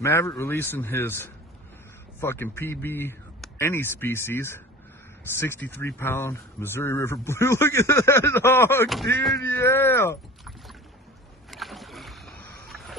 Maverick releasing his fucking PB, any species, 63 pound Missouri River Blue. Look at that dog, dude. Yeah.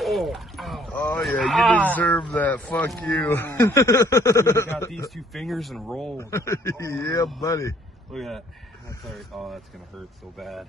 Oh, Oh yeah, you Ah. deserve that. Fuck you. dude, oh, you got these two fingers and rolled. yeah, buddy. Look at that. Oh, that's gonna hurt so bad.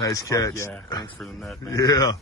Nice catch. Yeah, thanks for the net, man. Yeah.